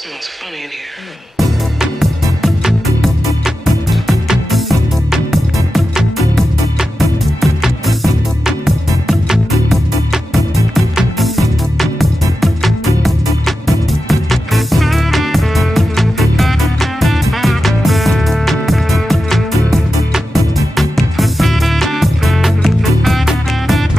Smells funny in here.